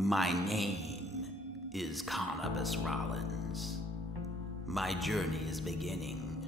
My name is Carnabas Rollins. My journey is beginning.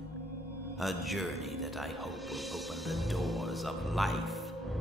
A journey that I hope will open the doors of life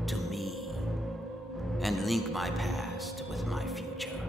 to me and link my past with my future.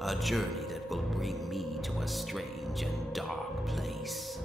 A journey that will bring me to a strange and dark place.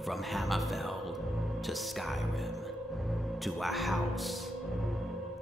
From Hammerfell to Skyrim to a house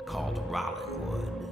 called Rollinwood.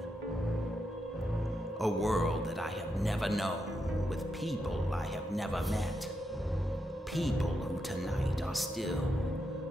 A world that I have never known with people I have never met. People who tonight are still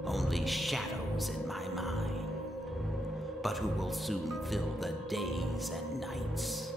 only shadows in my mind, but who will soon fill the days and nights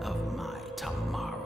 of my tomorrows.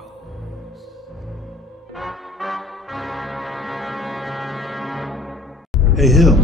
Hey, Hill.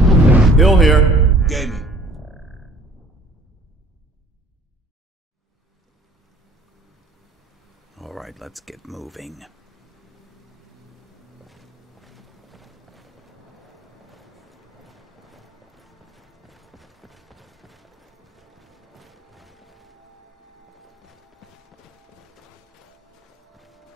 Hill here. Gaming. All right, let's get moving.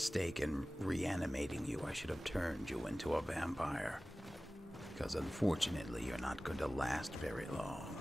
Mistake in reanimating you. I should have turned you into a vampire. Because unfortunately, you're not going to last very long.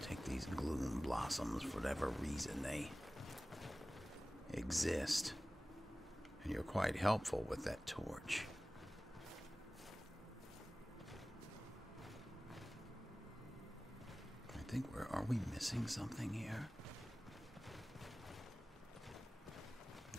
Take these gloom blossoms for whatever reason they exist. And you're quite helpful with that torch. I think we're. Are we missing something here?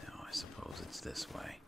No, I suppose it's this way.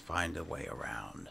Find a way around.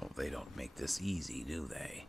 Oh, they don't make this easy, do they?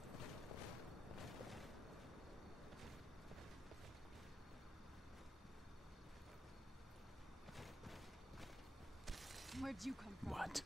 Where'd you come from? What?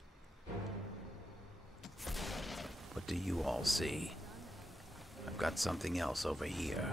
What do you all see? I've got something else over here.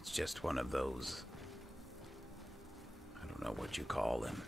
It's just one of those. I don't know what you call them.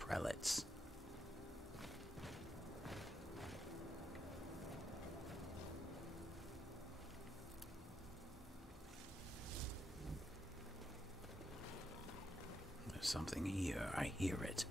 Prelates. There's something here. I hear it.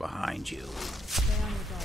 Behind you. Stay on your guard.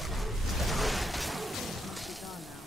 Must be gone now.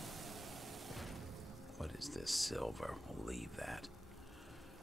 What is this silver? We'll leave that.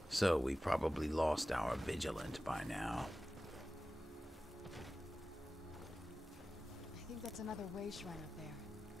So we probably lost our vigilant by now. I think that's another way shrine up there.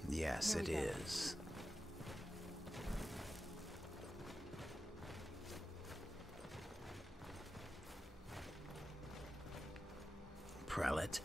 Yes, Here it go. is. Prelate.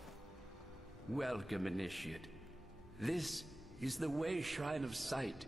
Welcome, Initiate. This is the Way Shrine of Sight.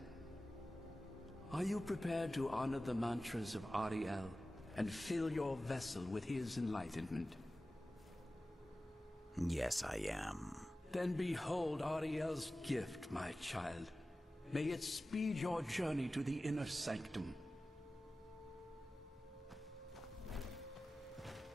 Are you prepared to honor the mantras of Auriel and fill your vessel with his enlightenment? Yes, I am. Then behold Auriel's gift, my child. May it speed your journey to the inner sanctum.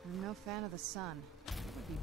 I'm no fan of the sun. It would be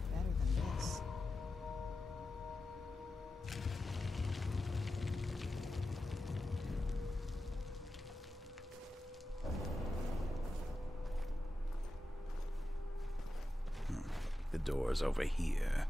over here.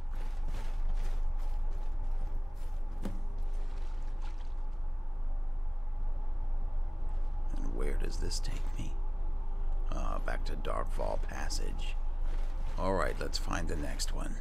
And where does this take me? Ah, back to Darkfall Passage. Alright, let's find the next one.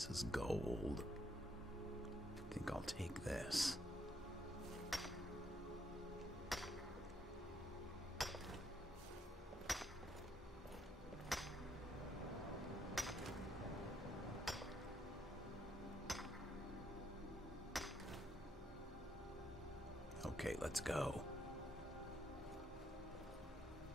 This is gold. I think I'll take this.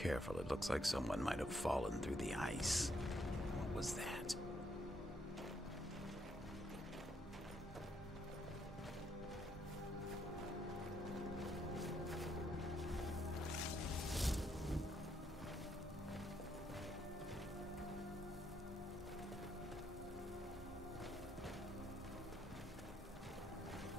Careful, it looks like someone might have fallen through the ice. What was that?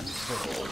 Have your hands full.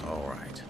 Done? All right.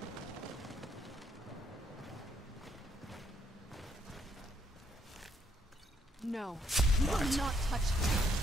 No. You will not touch me.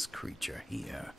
This creature here,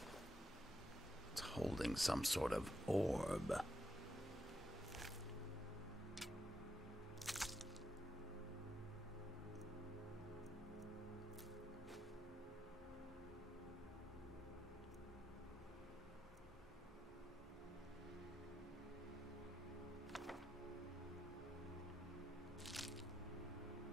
it's holding some sort of orb.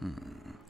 Hmm,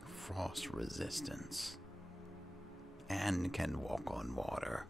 frost resistance and can walk on water.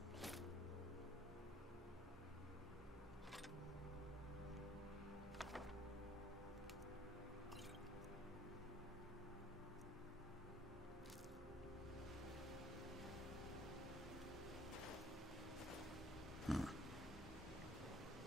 Hmm.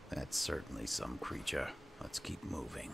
That's certainly some creature. Let's keep moving.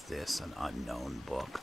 This? An unknown book?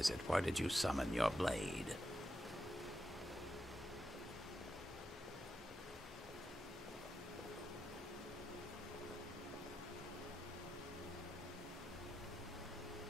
Is it? Why did you summon your blade?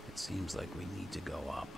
It seems like we need to go up.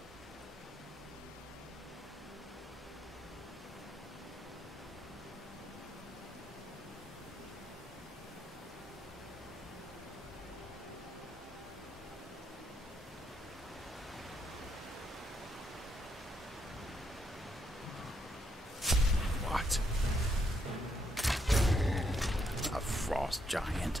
frost giant.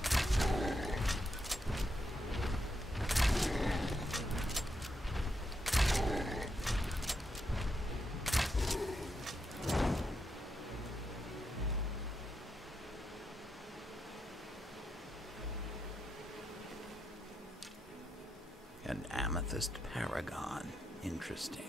An amethyst paragon. Interesting.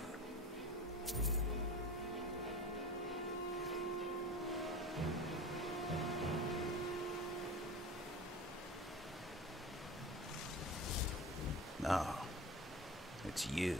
You.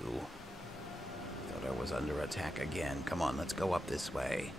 Thought I was under attack again. Come on, let's go up this way.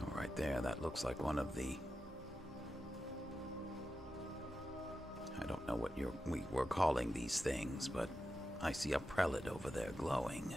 Oh, right there, that looks like one of the. We were calling these things, but I see a prelate over there glowing.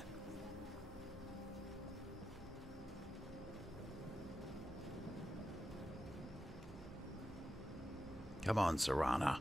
Come on, Serana.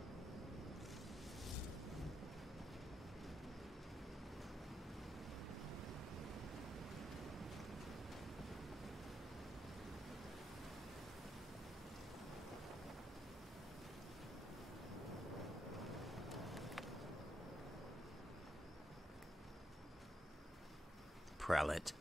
Prelate.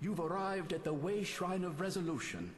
You've arrived at the Way Shrine of Resolution.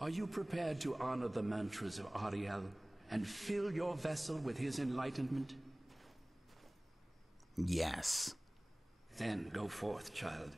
Are you prepared to honor the mantras of Auriel and fill your vessel with his enlightenment? Yes. Then go forth, child.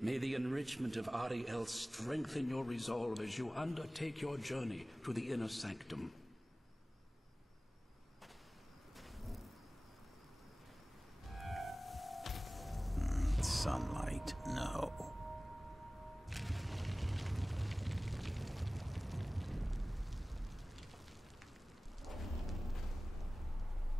May the enrichment of Auriel strengthen your resolve as you undertake your journey to the inner sanctum. No.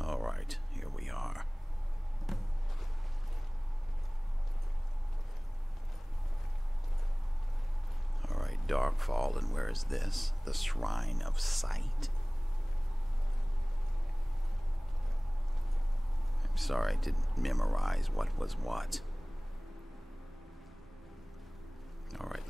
All right, here we are. All right, Darkfall, and where is this? The Shrine of Sight. I'm sorry I didn't memorize what was what.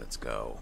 Let's go.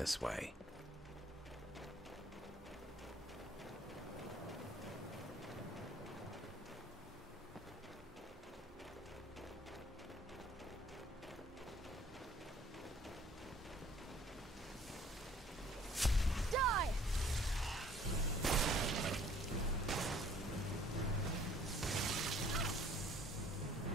This way.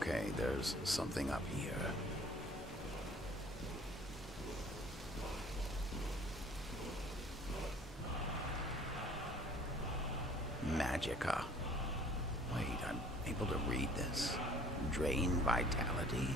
Okay, there's something up here. Magicka. Wait, I'm able to read this. Drain vitality?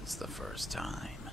It's the first time.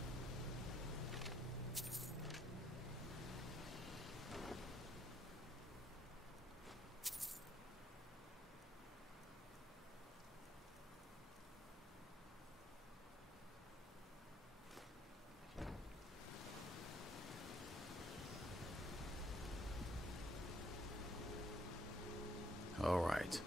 All right.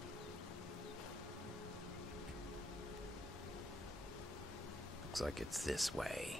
Looks like it's this way.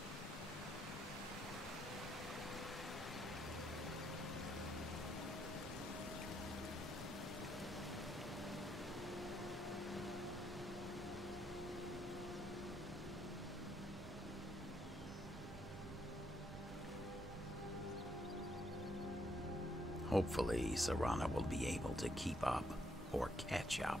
Hopefully, Serana will be able to keep up or catch up.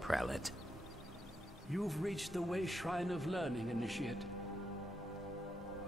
Prelate. You've reached the Way Shrine of Learning, Initiate.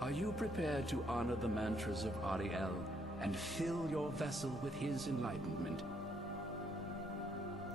Are you prepared to honor the mantras of Auriel and fill your vessel with his enlightenment?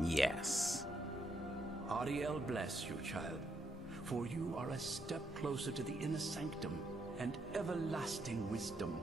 Yes. Auriel bless you, child, for you are a step closer to the inner sanctum and everlasting wisdom.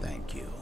Thank you.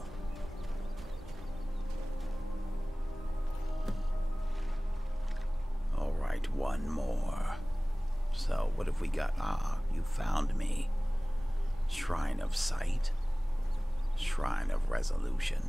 All right, one more. So, what have we got? Ah, found me. Shrine of Sight, Shrine of Resolution,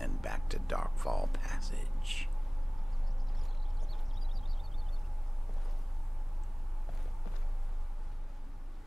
and back to Darkfall Passage.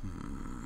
Hmm.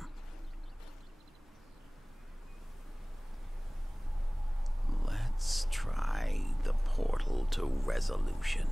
Let's try the portal to resolution.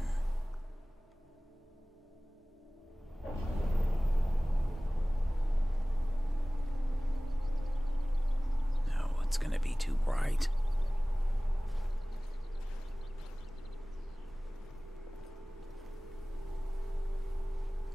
No, it's gonna be too bright.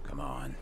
Come on.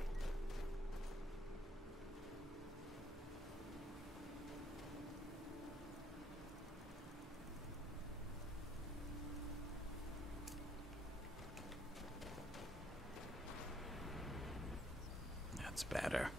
That's better.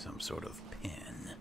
Some sort of pin.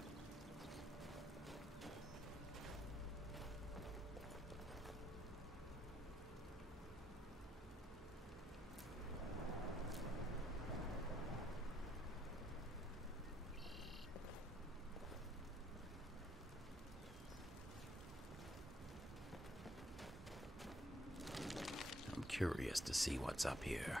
I'm curious to see what's up here.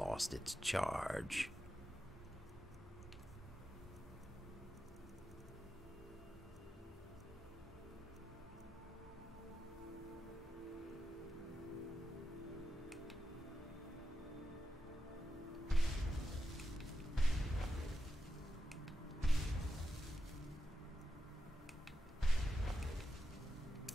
Lost its charge.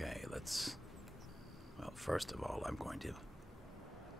Okay, let's. Well, first of all, I'm going to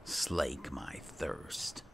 slake my thirst.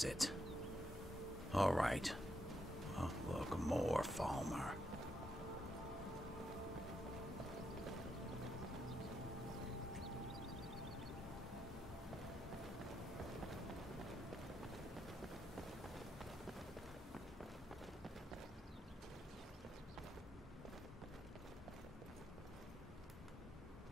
Use it.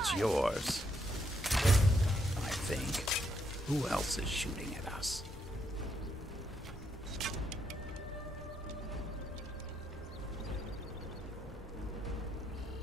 That's yours. I think. Who else is shooting at us?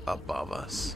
Above us.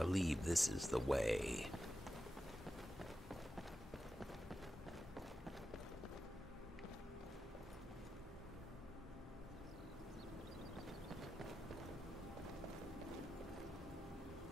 Believe this is the way.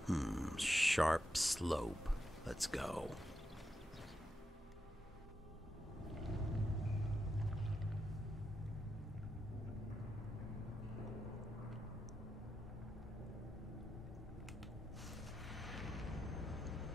Hmm, sharp slope. Let's go.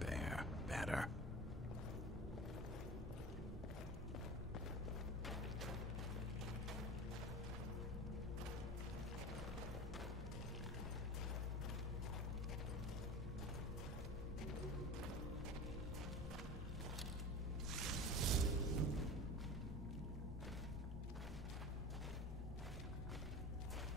There, better.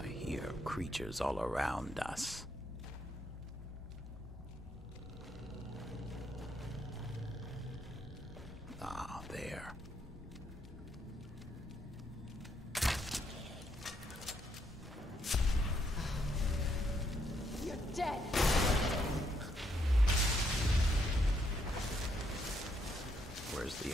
I hear creatures all around us.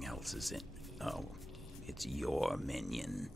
Something else is in. Oh, it's your minion.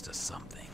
To something.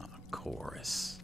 A chorus.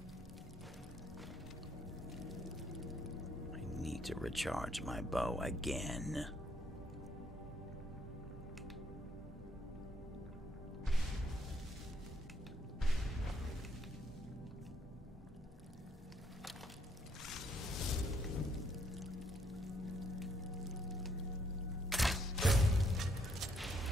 I need to recharge my bow again.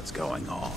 What's going on.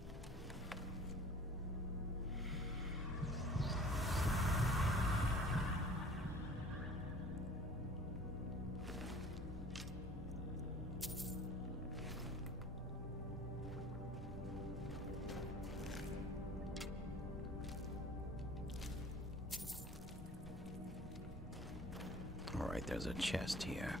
There's a chest here.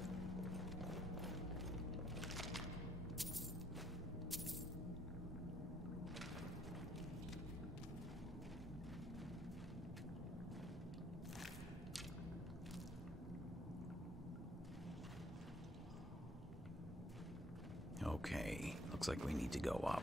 Okay, looks like we need to go up.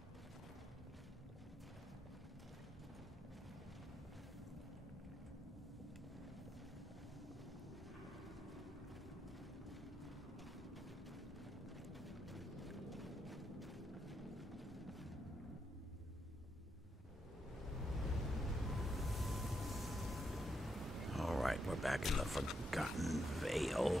Alright, we're back in the Forgotten Vale.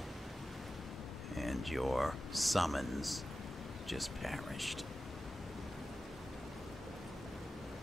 And your summons just perished.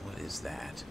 What is that?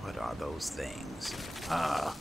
What are those things? Ah!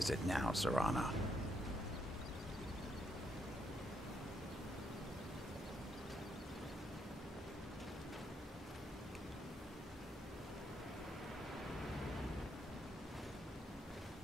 Is it now, Serana?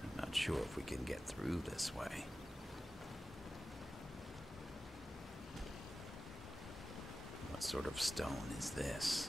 I'm not sure if we can get through this way. What sort of stone is this?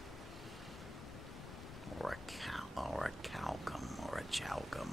Or a cal or a calcum or a chalcum.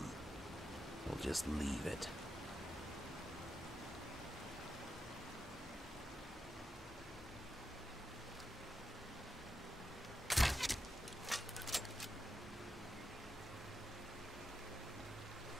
We'll just leave it.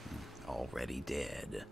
Hmm, Already dead.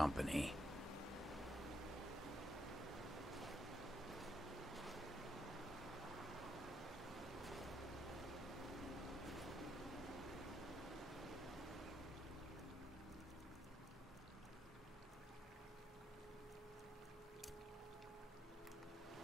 Company.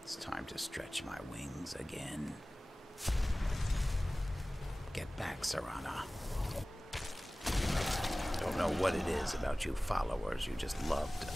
It's time to stretch my wings again. Get back, Serana. I don't know what it is about you followers. You just love to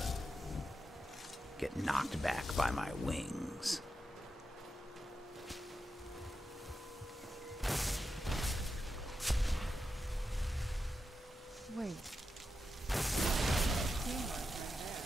get knocked back by my wings. Wait. Teamwork right there.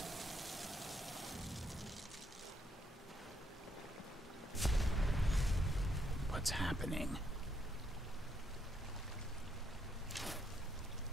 What's happening?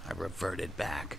I reverted back,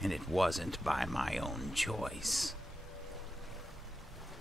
and it wasn't by my own choice.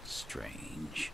Strange.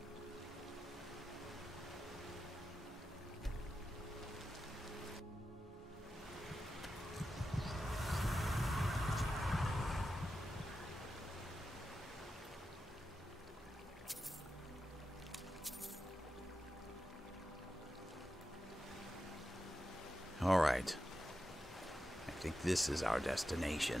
This is our destination.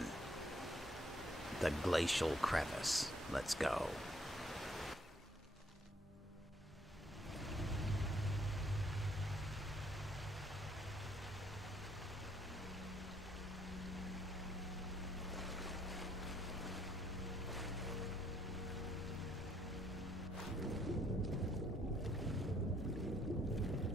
The Glacial Crevice. Let's go.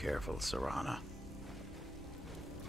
Careful, Serana.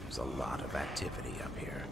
There's a lot of activity up here.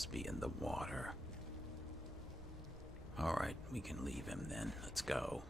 Must be in the water. All right, we can leave him then. Let's go.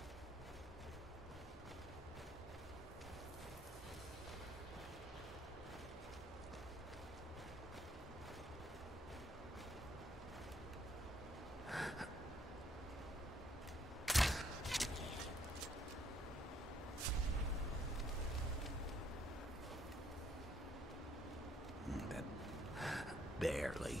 Barely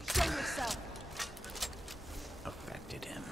affected him.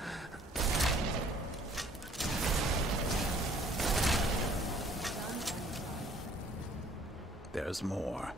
There's more.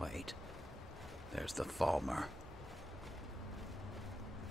Wait. There's the Falmer.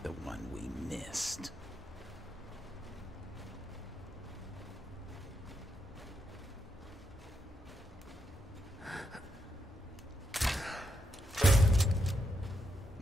The one we missed.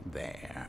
There.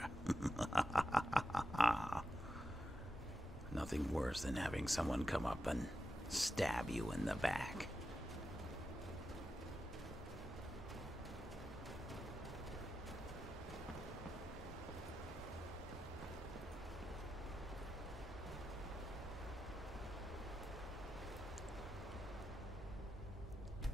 Nothing worse than having someone come up and stab you in the back.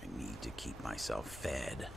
I need to keep myself fed.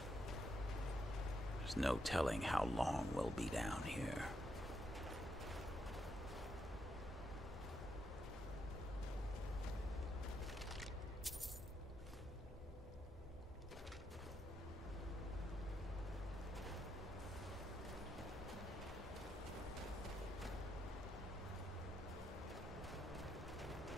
There's no telling how long we'll be down here.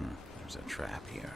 Hmm, there's a trap here.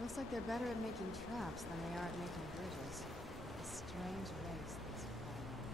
Looks like they're better at making traps than they are at making bridges. A strange race, these Falmer.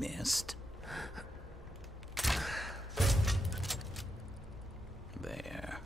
Missed. There.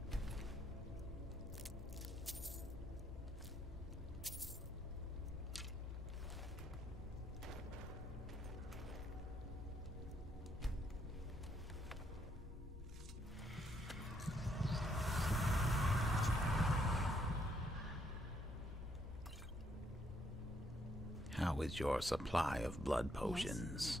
Is your supply of blood potions?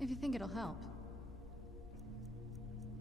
If you think it'll help.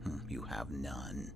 Hmm, You have none.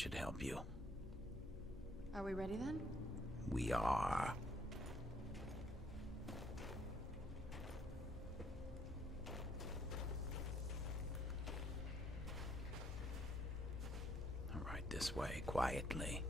Should help you. Are we ready then? We are. All right, this way, quietly.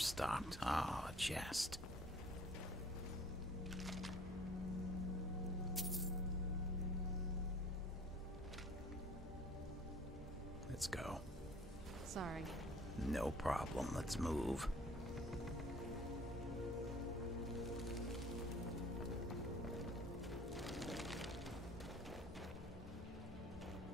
We're. Ah, a chest. Let's go. Sorry. No problem. Let's move.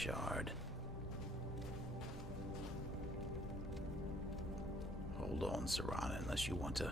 Shard. Hold on, Serana, unless you want to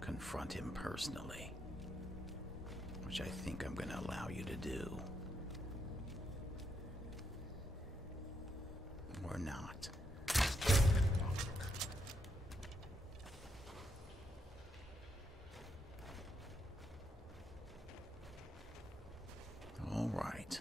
confront him personally. Which I think I'm going to allow you to do. Or not. All right.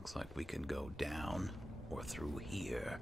Looks like we can go down or through here.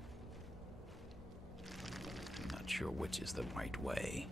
I'm not sure which is the right way.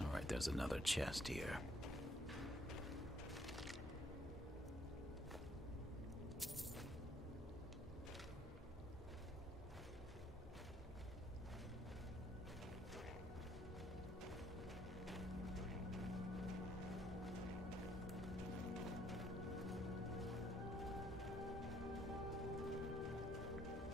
All right, there's another chest here.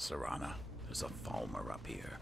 Serana. There's a Falmer up here.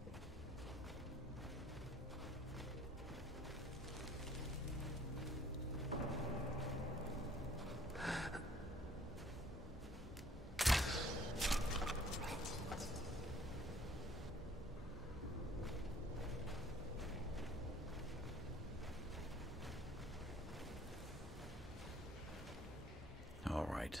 All right.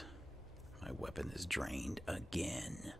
My weapon is drained again.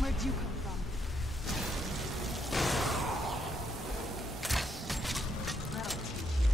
Where'd you come from? That'll teach you.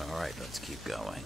All right, let's keep going.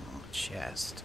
Oh, chest.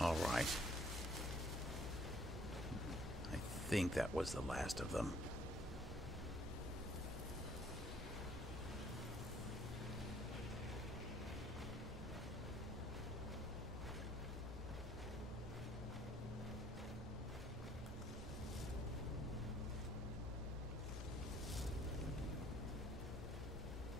All right. I think that was the last of them.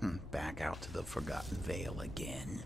Hmm, Back out to the Forgotten Vale again.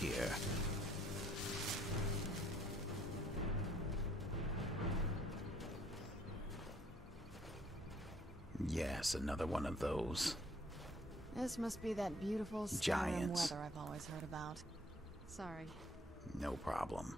Here? Yes, another one of those. This must be that beautiful Skyrim weather I've always heard about. Sorry. No problem.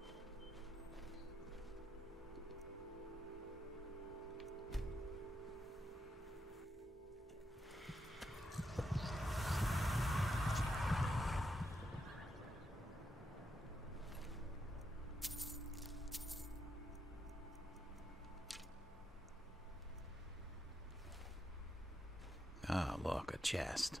Chest.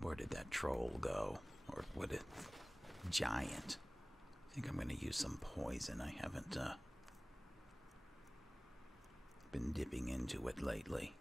Where did that troll go? Or what it giant? I think I'm gonna use some poison. I haven't uh been dipping into it lately.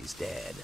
He's dead.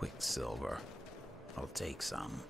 Quicksilver. I'll take some.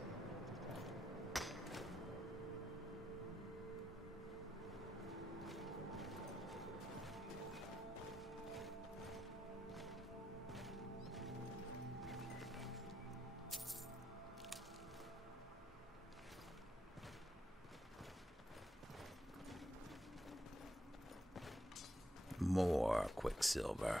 More Quicksilver.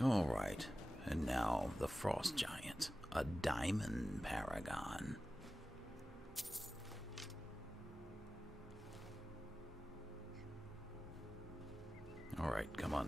All right, and now the Frost Giant, a diamond paragon.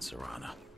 Right,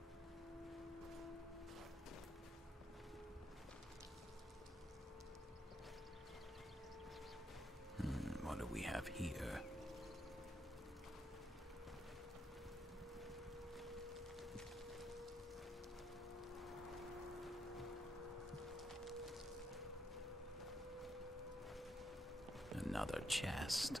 chest.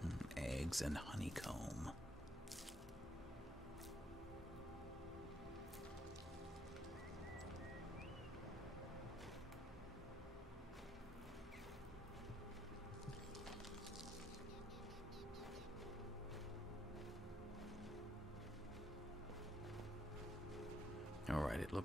Hmm, eggs and honeycomb.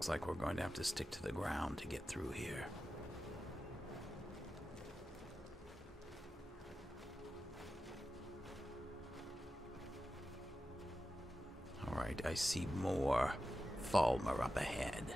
Looks like we're going to have to stick to the ground to get through here. Alright, I see more Falmer up ahead.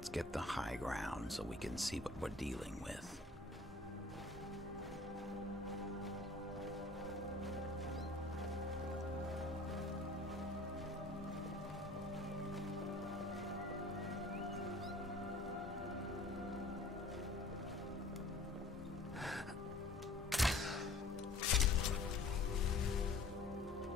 Let's get the high ground so we can see what we're dealing with.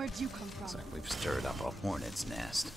Where'd you come from? Looks like we've stirred up a hornet's nest.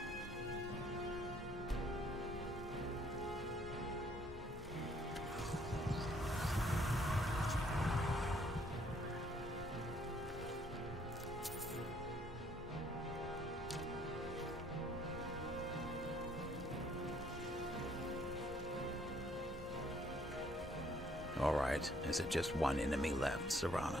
All right. Is it just one enemy left, Serana?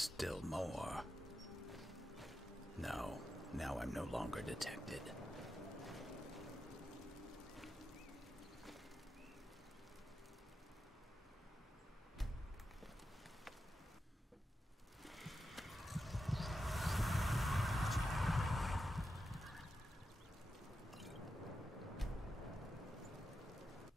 Still more.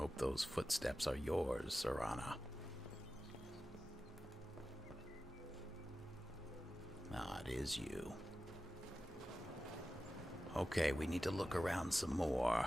Hope those footsteps are yours, Serana. Ah, it is you. Okay, we need to look around some more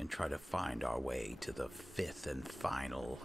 and try to find our way to the fifth and final.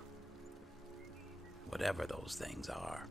whatever those things are.